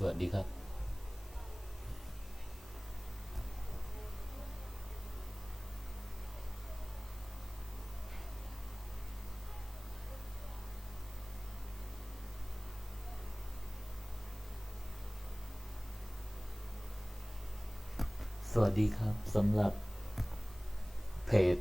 สวัสดีครับสวัสดีครับสำหรับเพจ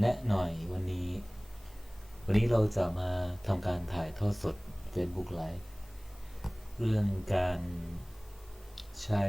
แนะหน่อยวันนี้ วันนี้เราจะมาทำการถ่ายทอดสด Facebook Live เรื่องการใช้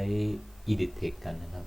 Edit Text กันนะครับ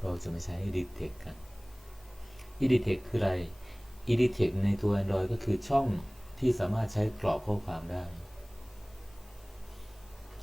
เราจะมาใช้ Edit Text กัน Edit Text คืออะไร Edit Text ในตัว Android ก็คือช่องที่สามารถใช้กรอบข้อความได้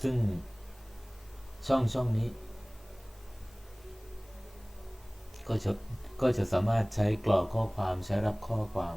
ซึ่งช่องช่องนี้ ก็จะก็จะสามารถใช้กรอกข้อความใช้รับข้อความ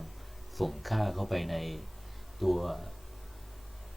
ส่งค่าเข้าไปในตัว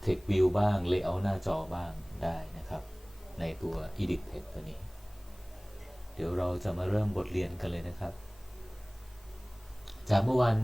Text View บ้าง Layout หน้าจอบ้างได้นะครับ ในตัว Edit Text ตัวนี้ เดี๋ยวเราจะมาเริ่มบทเรียนกันเลยนะครับ จากเมื่อวาน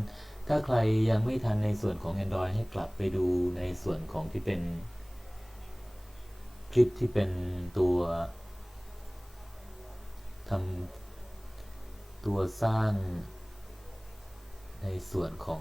ถ้าใครยังไม่ทันในส่วนของ Android ให้กลับไปดูในส่วนของที่เป็นคลิปที่เป็นตัวทำตัวสร้างในส่วนของ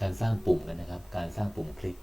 การสร้างปุ่มกันนะครับ การสร้างปุ่มคลิก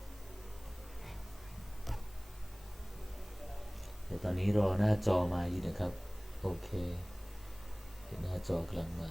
เดี๋ยวตอนนี้รอหน้าจอมาอยู่นะครับ โอเคเห็นหน้าจอกำลังมา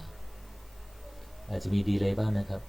อาจจะมีดีเลย์บ้างนะครับ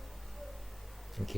โอเค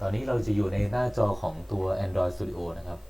ตอนนี้เราจะอยู่ในหน้าจอของตัว Android Studio นะครับ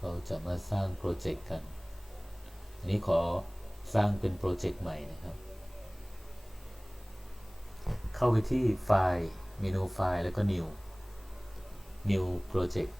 เราจะมาสร้างโปรเจกต์กัน อันนี้ขอสร้างเป็นโปรเจกต์ใหม่นะครับ เข้าไปที่ไฟล์เมนูไฟล์แล้วก็ new new project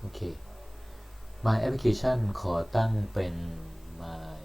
โอเค my application ขอตั้งเป็น my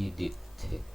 edit text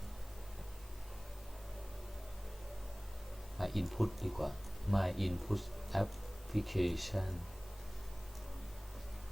my input ดีกว่า my input application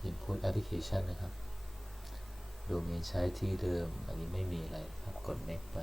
input application นะครับ โดเมนใช้ที่เดิม อันนี้ไม่มีอะไรครับ กด next ไป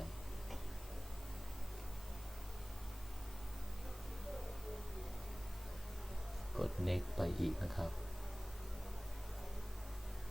กด next ไปอีกนะครับ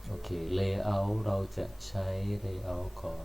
โอเค layout เราจะใช้ layout ของ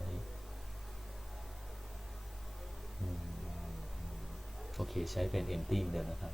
โอเค ใช้เป็น empty เหมือนเดิมนะครับ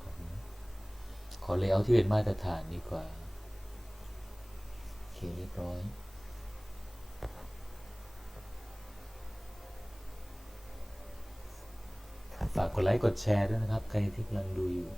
ขอ ขอ layout ที่เป็นมาตรฐานดีกว่าโอเคเรียบร้อย ฝากกดไลค์กดแชร์ด้วยนะครับ ใครที่กำลังดูอยู่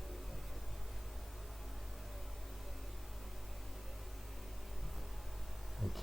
โอเค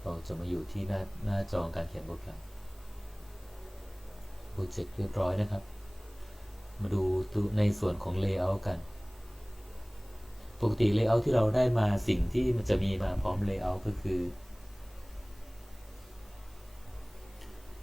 เราจะมาอยู่ที่หน้าหน้าจอการเขียนโปรแกรโปรเจกต์เรียบร้อยนะครับ มาดูในส่วนของ Layout กัน ปกติ Layout ที่เราได้มาสิ่งที่มันจะมีมาพร้อม Layout ก็คือ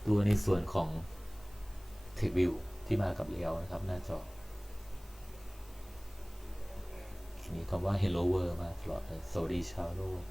ตัวในส่วนของ Text View ที่มากับ Layout นะครับ หน้าจอมีคำว่า Hello World มาตลอดเลยสวัสดีชาวโลก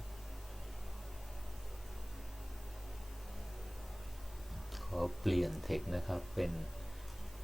ขอเปลี่ยน text นะครับเป็น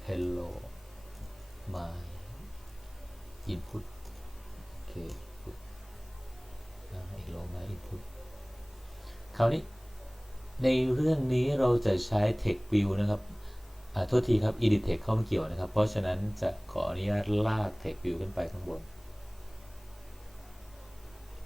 hello my input โอเค hello my input คราวนี้ในเรื่องนี้เราจะใช้ text view นะครับอ่าโทษทีครับ edit text เข้ามาเกี่ยวนะครับ เพราะฉะนั้นจะขออนุญาตลาก text view ขึ้นไปข้างบน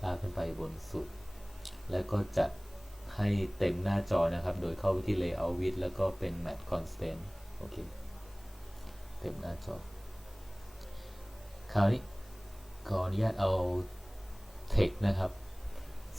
ลากขึ้นไปบนสุด แล้วก็จะให้เต็มหน้าจอนะครับ โดยเข้าไปที่ layout width แล้วก็เป็น match constant โอเค เต็มหน้าจอ คราวนี้ขออนุญาตเอา text นะครับ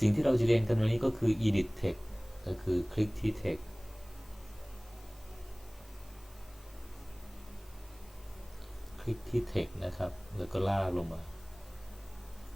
สิ่งที่เราจะเรียนกันวันนี้ก็คือ edit text ก็คือคลิกที่ text คลิกที่ text นะครับ แล้วก็ลากลงมา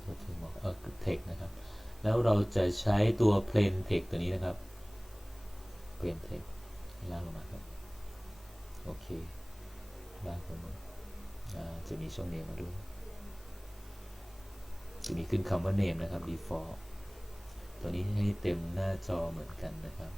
โอเคบอกเออ text นะครับ แล้วเราจะใช้ตัว plain text ตัวนี้นะครับ plain text ลากลงมาครับ โอเคลากลงมาอ่าจะมีช่องเนมมาด้วย จะมีขึ้นคำว่า name นะครับ default ตัวนี้ให้เต็มหน้าจอเหมือนกันนะครับ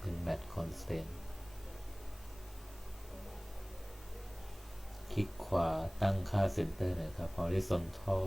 เป็น match constant คลิกขวาตั้งค่า center นะครับ horizontal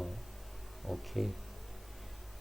โอเค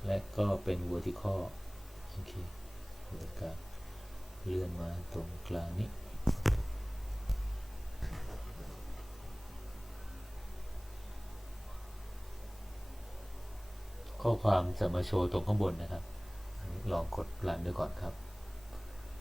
และก็เป็น vertical โอเคเลื่อนกลางเลื่อนมาตรงกลางนี้ ข้อความจะมาโชว์ตรงข้างบนนะครับ ลองกดรันดูก่อนครับ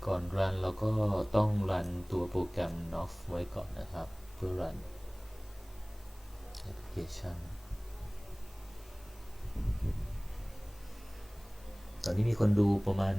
ก่อนรันเราก็ต้องรันตัวโปรแกรม Nox ไว้ก่อนนะครับ เพื่อรันแอปพลิเคชันตอนนี้มีคนดูประมาณ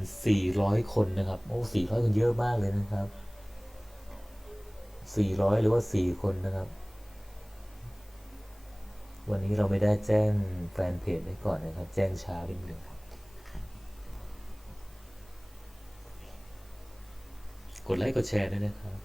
400 คนนะครับ โอ้ 400 คนเยอะมากเลยนะครับ 400 หรือว่า 4 คนนะครับ วันนี้เราไม่ได้แจ้งแฟนเพจไว้ก่อนนะครับ แจ้งช้านิดนึงครับ กดไลค์กดแชร์ด้วยนะครับ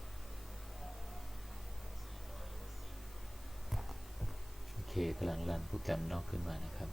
โอเคกำลังรันโปรแกรมนอกขึ้นมานะครับ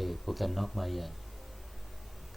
โอเคโปรแกรมนอกมาอย่าง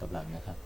กำลังนะครับ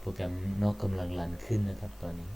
โปรแกรมนอกกำลังรันขึ้นนะครับตอนนี้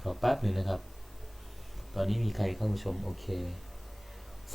ขอแป๊บหนึ่งนะครับ ตอนนี้มีใครเข้ามาชมโอเค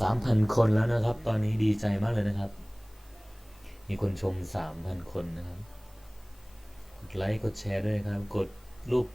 สามพันคนแล้วนะครับ ตอนนี้ดีใจมากเลยนะครับ มีคนชมสามพันคนนะครับ กดไลค์กดแชร์ด้วยครับ กดรูป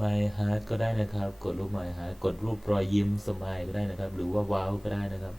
My Heart ก็ได้นะครับ กดรูป My Heart กดรูปรอยยิ้มสมายก็ได้นะครับ หรือว่าว้าวก็ได้นะครับ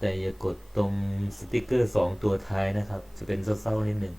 แต่อย่ากดตรงสติกเกอร์สองตัวท้ายนะครับ จะเป็นเศร้าๆนิดหนึ่ง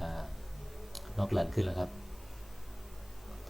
อ่านอกหลันขึ้นแล้วครับ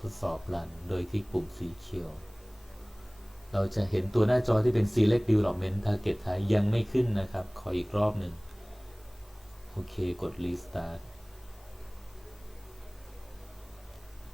ทดสอบรัน โดยคลิกปุ่มสีเขียว เราจะเห็นตัวหน้าจอที่เป็น Select Development Target ท้ายยังไม่ขึ้นนะครับ ขออีกรอบหนึ่ง โอเค กด Restart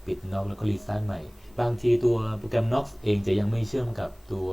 ปิดนอกแล้วก็ Restart ใหม่ บางทีตัวโปรแกรม Nox เองจะยังไม่เชื่อมกับตัว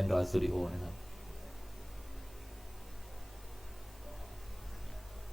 Android Studio นะครับ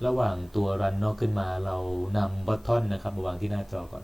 ระหว่างตัวรันนอกขึ้นมาเรานำบัตทอนนะครับมาวางที่หน้าจอก่อน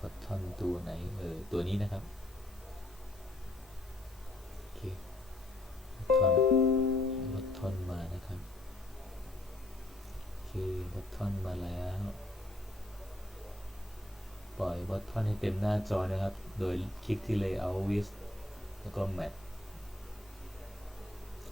บัตทอนตัวไหนเออตัวนี้นะครับโอเคบัตทอนบัตทอนมานะครับโอเคบัตทอนมาแล้ว ปล่อยบัตทอนให้เต็มหน้าจอนะครับ โดยคลิกที่ Layout with แล้วก็ Mat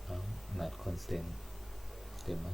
เอา Mat Constant เต็มไหม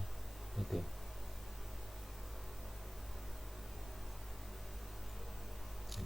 ไม่เต็ม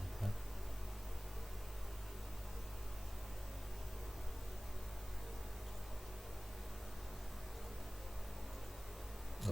นะครับโอ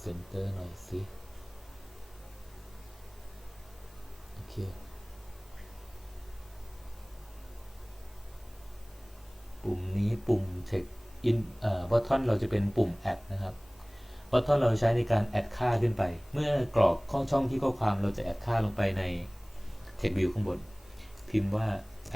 เซนเตอร์หน่อยสิโอเคปุ่มนี้ปุ่มเช็คอินเอ่อบัตทอนเราจะเป็นปุ่มแอดนะครับบัตทอนเราใช้ในการแอดค่าขึ้นไป เมื่อกรอกข้อช่องที่ข้อความเราจะแอดค่าลงไปในเทควิวข้างบน พิมพ์ว่า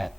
add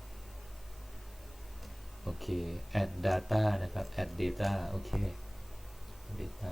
โอเค add data นะครับ add data โอเค data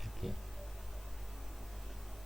โอเค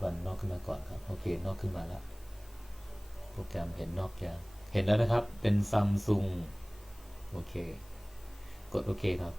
วันนอกขึ้นมาก่อนครับ โอเคนอกขึ้นมาแล้วโปรแกรมเห็นนอกยังเห็นแล้วนะครับ เป็นซัมซุงโอเค กดโอเคครับ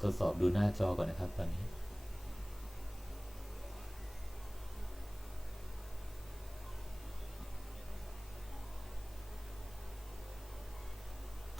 ทดสอบดูหน้าจอก่อนนะครับตอนนี้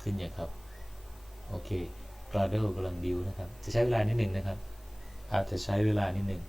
ขึ้นอย่างครับ โอเค Gradle กำลังบิวนะครับ จะใช้เวลานิดหนึ่งนะครับ อาจจะใช้เวลานิดหนึ่ง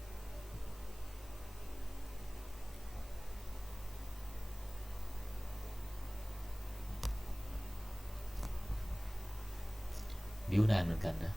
บิวนานเหมือนกันนะ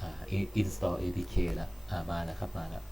อ่า install apk ละอ่ามาแล้วครับมาแล้ว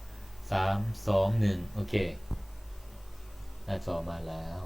สามสองหนึ่งโอเคหน้าจอมาแล้ว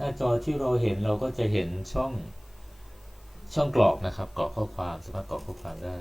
น้าจอที่เราเห็นเราก็จะเห็นช่องช่องกรอกนะครับกรอกข้อความสามารถกรอกข้อความได้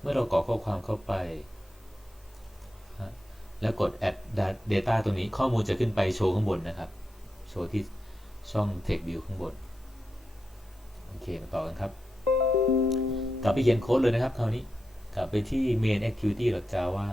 เมื่อเรากรอกข้อความเข้าไป แล้วกด add data ตรงนี้ข้อมูลจะขึ้นไปโชว์ข้างบนนะครับ โชว์ที่ช่อง text view ข้างบน โอเคมาต่อกันครับ กลับไปเขียนโค้ดเลยนะครับคราวนี้กลับไปที่ main activity java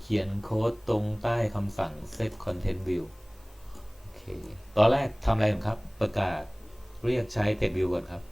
เขียนโค้ดตรงใต้คำสั่ง set content view โอเคตอนแรกทำอะไรก่อนครับ ประกาศเรียกใช้ text view ก่อนครับ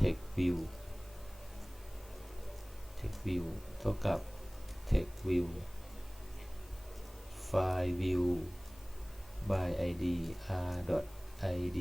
text view text view เท่ากับ text view file view by id r dot id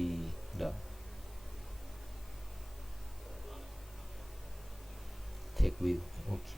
dot text view โอเค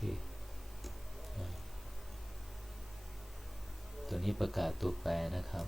ตัวนี้ประกาศตัวแปรนะครับ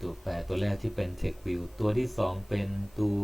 ตัวแปรตัวแรกที่เป็น text view ตัวที่สองเป็นตัว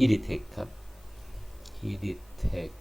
edit text ครับ edit text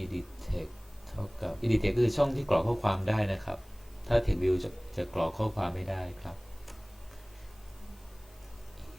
edit text เท่ากับ edit text คือช่องที่กรอกข้อความได้นะครับ ถ้า text view จะจะกรอกข้อความไม่ได้ครับ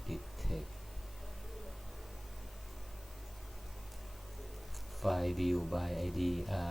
edit text file view by id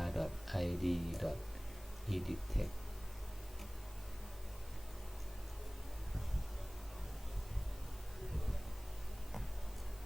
r dot id dot edit text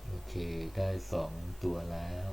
โอเค ได้สองตัวแล้ว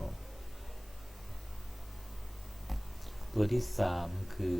ตัวที่สามคือ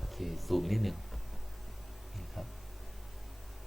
โอเคซูมนิดหนึ่งนี่ครับ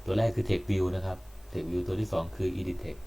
ตัวแรกคือ text view นะครับ text view ตัวที่สองคือ edit text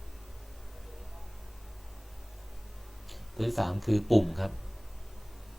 ตัวที่สามคือปุ่มครับ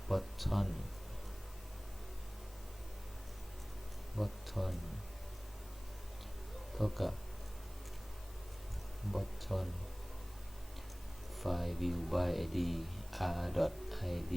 บัตทอนบัตทอนเท่ากับบอตทอนไฟล์ view by id r.id.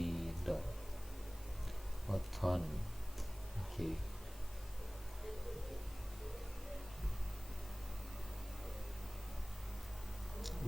button โอเค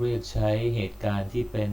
เรียกใช้เหตุการณ์ที่เป็น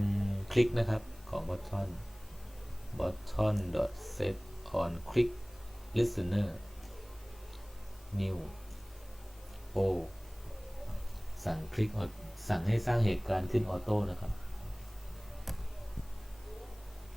คลิกนะครับของ button button dot set on click listener new o สั่งคลิกสั่งให้สร้างเหตุการณ์ขึ้นออโต้นะครับ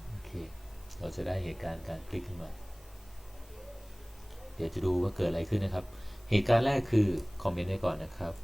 โอเคเราจะได้เหตุการณ์การคลิกขึ้นมา เดี๋ยวจะดูว่าเกิดอะไรขึ้นนะครับ เหตุการณ์แรกคือ คอมเมนต์ไว้ก่อนนะครับ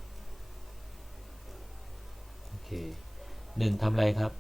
หนึ่งทำอะไรครับ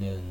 หนึ่ง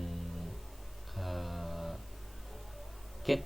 เก็ต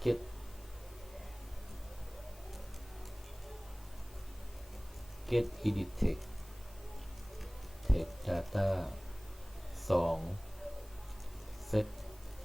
เก็ตเก็ตอิดิเทคเทคดัต้าสองเซต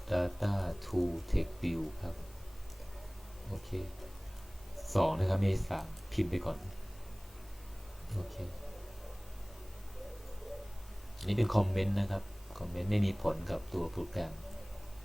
ดาต้าทูเทคบิวครับ โอเค สองนะครับไม่สามพิมพ์ไปก่อน โอเคอนนี้เป็นคอมเมนต์นะครับ คอมเมนต์ไม่มีผลกับตัวโปรแกรม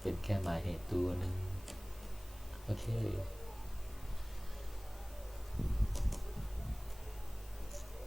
เป็นแค่หมายเหตุตัวหนึ่งโอเค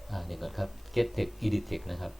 อ่าเดี๋ยวก่อนครับ get text edit text นะครับ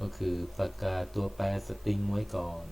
ก็คือประกาศตัวแปรสตริงไว้ก่อน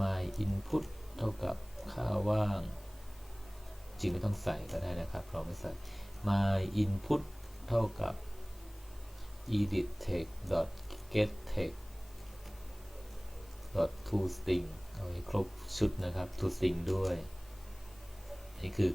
my input เท่ากับค่าว่าง ริงไม่ต้องใส่ก็ได้นะครับ เราไม่ใส่ my input เท่ากับ edit text dot get text dot to string เอาให้ครบชุดนะครับ to string ด้วย นี่คือ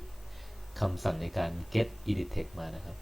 คำสั่งในการ get edit text มานะครับ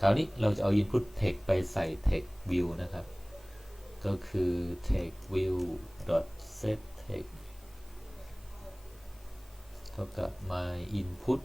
คราวนี้เราจะเอา input text ไปใส่ text view นะครับ ก็คือ text view dot set text เท่ากับ my input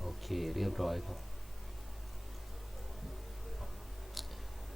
โอเค เรียบร้อยครับ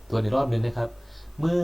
ตัวในรอบนึงนะครับ เมื่อ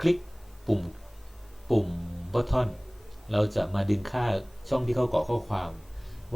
คลิกปุ่มปุ่ม button เราจะมาดึงค่าช่องที่เขากรอกข้อความ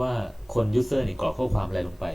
ว่าคนยูเซอร์นี่กรอกข้อความอะไรลงไป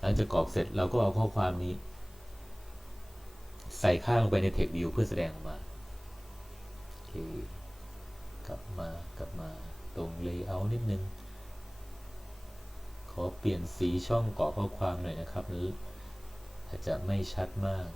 หลังจากกรอกเสร็จเราก็เอาข้อความนี้ ใส่ค่าลงไปใน text view เพื่อแสดงออกมาโอเคกลับมากลับมาตรง layout นิดนึง ขอเปลี่ยนสีช่องกรอกข้อความหน่อยนะครับหรืออาจจะไม่ชัดมาก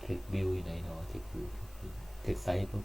เทควิวอยู่ไหนเนาะเทควิวเทคไซต์พวก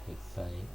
เทคไซต์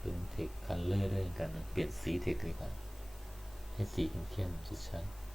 เป็นเทคคัลเลอร์ด้วย กันนะเปลี่ยนสีเทคเลยกันให้สีเข้มๆชัดๆ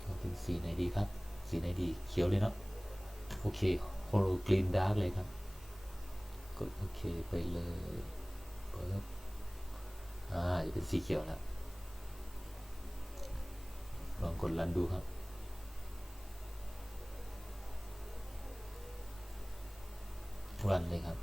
เอาเป็นสีไหนดีครับ สีไหนดีเขียวเลยเนาะโอเคโฮโลกรีนดาร์กเลยครับกดโอเคไปเลยปึ๊บอ่าจะเป็นสีเขียวแล้วลองกดรันดูครับ รันเลยครับ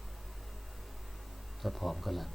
ถ้าพร้อมก็รัน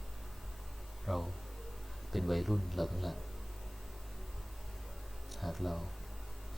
เราเป็นวัยรุ่นเราต้องรันหากเรา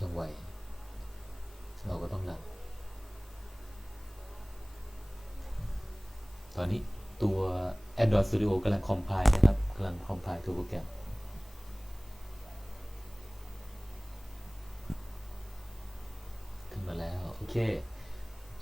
ยังไหว เราก็ต้องรันตอนนี้ตัว Android Studio กำลังคอมไพล์นะครับกำลังคอมไพล์ตัวโปรแกรมขึ้นมาแล้ว โอเค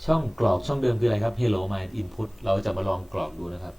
ช่องกรอกช่องเดิมคืออะไรครับ Hello My Input เราจะมาลองกรอกดูนะครับ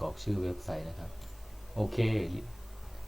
กรอกชื่อเว็บไซต์นะครับ โอเค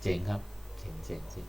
เจ๋งครับ เจ๋งเจ๋งเจ๋ง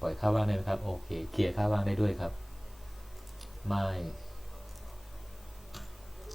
ปล่อยค่าว่างได้ไหมครับ โอเค เคลียร์ค่าว่างได้ด้วยครับ ไม่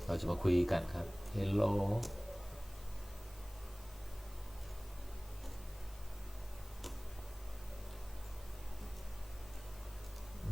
เราจะมาคุยกันครับ Hello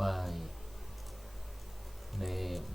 My name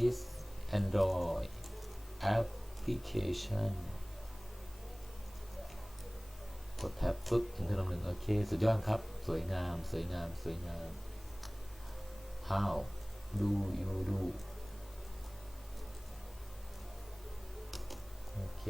is Android application กดแท็บปึ๊บถึงเทอมหนึ่งโอเค สุดยอดครับ สวยงาม สวยงาม สวยงาม How do you do โอเค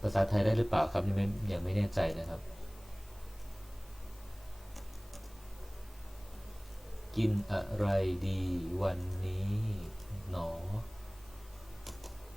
ภาษาไทยได้หรือเปล่าครับ ยังไม่ยังไม่แน่ใจนะครับ กินอะไรดีวันนี้หนอ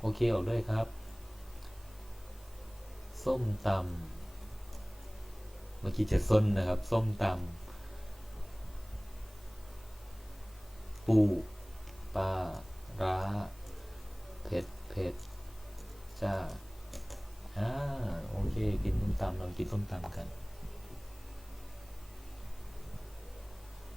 โอเค ออกด้วยครับ ส้มตำเมื่อกี้จะส้นนะครับ ส้มตำปูปลาร้า เผ็ดเผ็ดจ้าอ่าโอเค กินส้มตำเรากินส้มตำกัน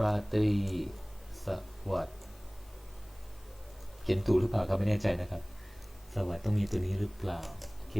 ราตรีสวัสดิ์เขียนถูกหรือเปล่าครับไม่แน่ใจนะครับ สวัสดิ์ต้องมีตัวนี้หรือเปล่า โอเค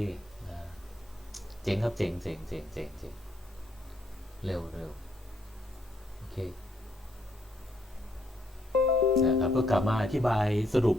เจ๋งครับเจ๋งเจ๋งเจ๋งเจ๋งเจ๋งเร็วเร็วโอเคนะครับก็กลับมาอธิบายสรุป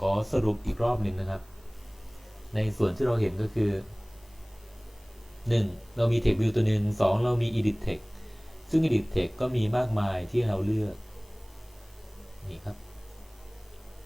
ขอสรุปอีกรอบหนึ่งนะครับ ในส่วนที่เราเห็นก็คือหนึ่งเรามี text view ตัวหนึ่งสองเรามี edit text ซึ่ง edit text ก็มีมากมายที่เราเลือก นี่ครับ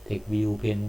text view pen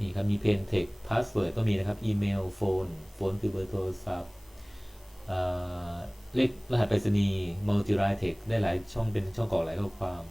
นี่ครับ มี pen text password ก็มีนะครับอีเมลโฟนโฟนคือเบอร์โทรศัพท์เลขรหัสไปรษณีย์ multi line text ได้หลายช่องเป็นช่องกรอกหลายข้อความ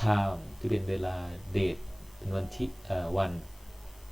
time ที่เป็นเวลา date เป็นวันที่วัน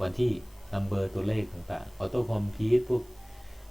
วันที่ number ตัวเลขต่างๆ auto complete พวก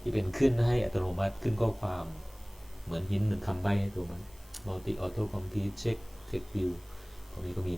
ที่เป็นขึ้นให้อัตโนมัติขึ้นข้อความ เหมือนหินเหมือนคำใบ้ให้ตัวมัน multi auto complete check text view ตรงนี้ก็มี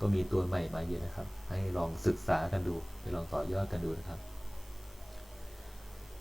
ก็มีตัวใหม่มาเยอะนะครับ ให้ลองศึกษากันดู ไปลองต่อยอดกันดูนะครับ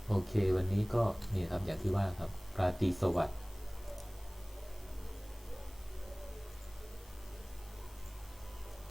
โอเค วันนี้ก็นี่ครับอย่างที่ว่าครับราตรีสวัสดิ์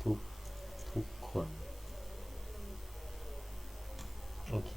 ทุกทุกคน โอเค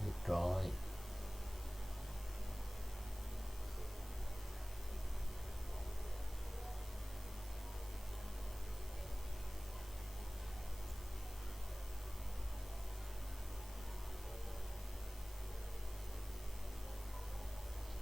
เรียบร้อย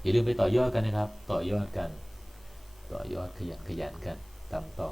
อย่าลืมไปต่อยอดกันนะครับ ต่อยอดกัน ต่อยอดขยันขยันกันตามต่อ